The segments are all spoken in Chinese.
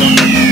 Musik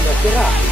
者现在。